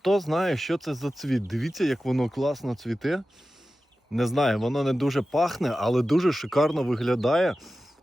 Хто знає, що це за цвіт? Дивіться, як воно класно цвіте. Не знаю, воно не дуже пахне, але дуже шикарно виглядає.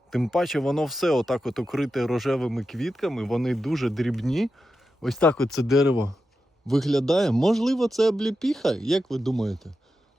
Тим паче воно все отак от укрите рожевими квітками, вони дуже дрібні. Ось так от це дерево виглядає. Можливо, це обліпіха, як ви думаєте?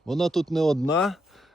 Вона тут не одна,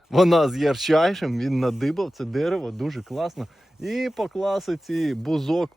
вона з ярчайшим, він надибав це дерево, дуже класно. І по класиці бузок.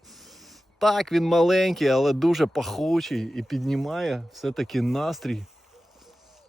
Так, він маленький, але дуже пахучий і піднімає все-таки настрій.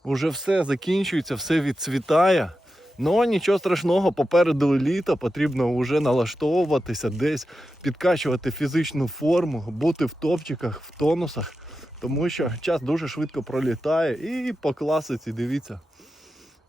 Уже все закінчується, все відцвітає. Ну нічого страшного, попереду літо, потрібно вже налаштовуватися, десь підкачувати фізичну форму, бути в топчиках, в тонусах, тому що час дуже швидко пролітає і по класиці, дивіться.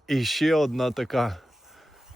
І ще одна така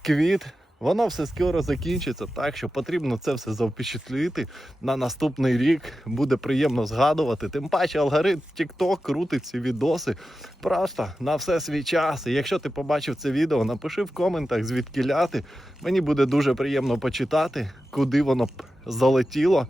квіт. Воно все скоро закінчиться, так що потрібно це все запечатлити на наступний рік. Буде приємно згадувати. Тим паче алгоритм TikTok крутить ці відоси просто на все свій час. І якщо ти побачив це відео, напиши в коментах, звідки ляти. Мені буде дуже приємно почитати, куди воно залетіло,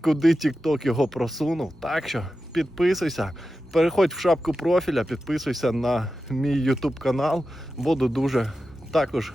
куди TikTok його просунув. Так що підписуйся. Переходь в шапку профіля, підписуйся на мій YouTube канал. Буду дуже також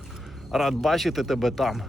рад бачити тебе там.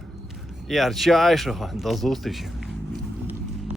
І арчайшого. До зустрічі!